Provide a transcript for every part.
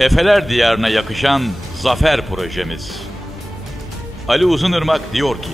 Efeler diyarına yakışan zafer projemiz. Ali Uzunırmak diyor ki,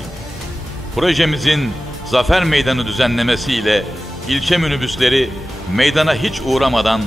projemizin Zafer Meydanı düzenlemesiyle ilçe minibüsleri meydana hiç uğramadan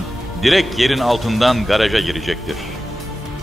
direkt yerin altından garaja girecektir.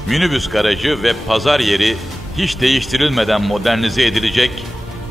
Minibüs garajı ve pazar yeri hiç değiştirilmeden modernize edilecek,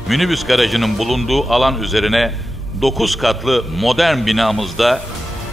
minibüs garajının bulunduğu alan üzerine 9 katlı modern binamızda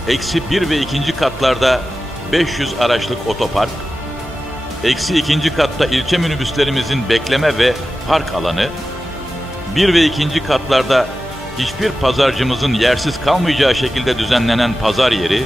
eksi 1 ve 2. katlarda 500 araçlık otopark, eksi 2. katta ilçe minibüslerimizin bekleme ve park alanı, 1 ve 2. katlarda hiçbir pazarcımızın yersiz kalmayacağı şekilde düzenlenen pazar yeri,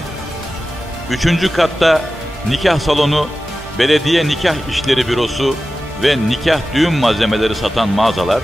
3. katta nikah salonu, belediye nikah işleri bürosu ve nikah düğün malzemeleri satan mağazalar,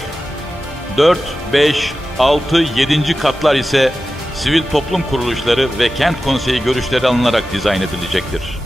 4, 5, 6, 7. katlar ise sivil toplum kuruluşları ve kent konseyi görüşleri alınarak dizayn edilecektir.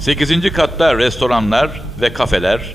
8. katta restoranlar ve kafeler,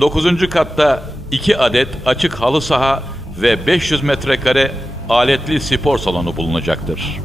9. katta 2 adet açık halı saha ve 500 metrekare aletli spor salonu bulunacaktır.